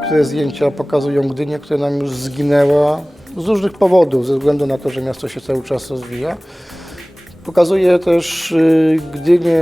Niektóre zdjęcia pokazują Gdynię, która nam już zginęła z różnych powodów, ze względu na to, że miasto się cały czas rozwija. Pokazuje też y, Gdynię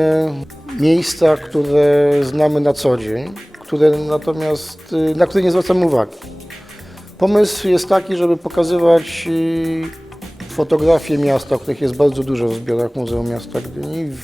miejsca, które znamy na co dzień, które natomiast, y, na które nie zwracamy uwagi. Pomysł jest taki, żeby pokazywać y, fotografie miasta, których jest bardzo dużo w zbiorach Muzeum Miasta Gdyni w,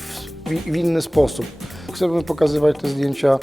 w, w inny sposób. Chcemy pokazywać te zdjęcia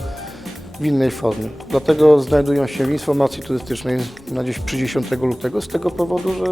w innej formie. Dlatego znajdują się w informacji turystycznej na dziś przy 10 lutego z tego powodu, że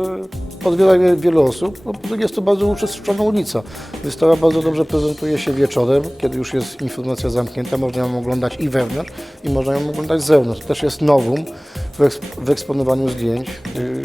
odwiera je wiele osób. No, po drugie jest to bardzo uczestniczona ulica. Wystawa bardzo dobrze prezentuje się wieczorem, kiedy już jest informacja zamknięta. Można ją oglądać i wewnątrz, i można ją oglądać z zewnątrz. Też jest nowum w, eks- w eksponowaniu zdjęć yy,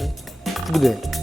w Gdyni.